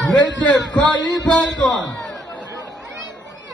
Recep Tayyip Erdoğan.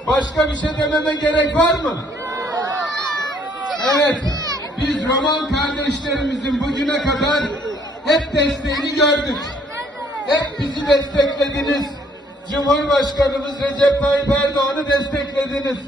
Başka bir şey dememe gerek var mı? Evet, biz Roman kardeşlerimizin bugüne kadar hep desteğini gördük. Hep bizi desteklediniz. Cumhurbaşkanımız Recep Tayyip Erdoğan'ı desteklediniz.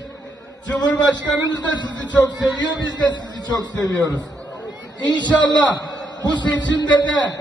Cumhurbaşkanımız da sizi çok seviyor, biz de sizi çok seviyoruz. İnşallah bu seçimde de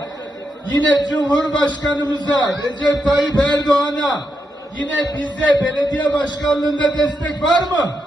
yine Cumhurbaşkanımıza Recep Tayyip Erdoğan'a yine bize belediye başkanlığında destek var mı?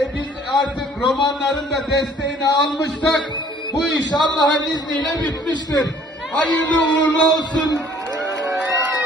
E biz artık romanların da desteğini almıştık. Bu iş Allah'ın izniyle bitmiştir. Hayırlı uğurlu olsun.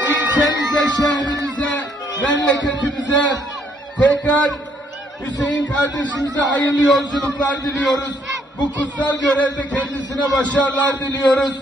İlçemize, şehrimize, memleketimize tekrar Hüseyin kardeşimize hayırlı yolculuklar diliyoruz. Bu kutsal görevde kendisine başarılar diliyoruz.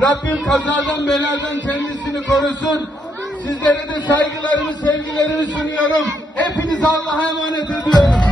Rabbim kazadan beladan kendisini korusun. Sizlere de saygılarımı, sevgilerimi sunuyorum. Hepinizi Allah'a emanet ediyorum.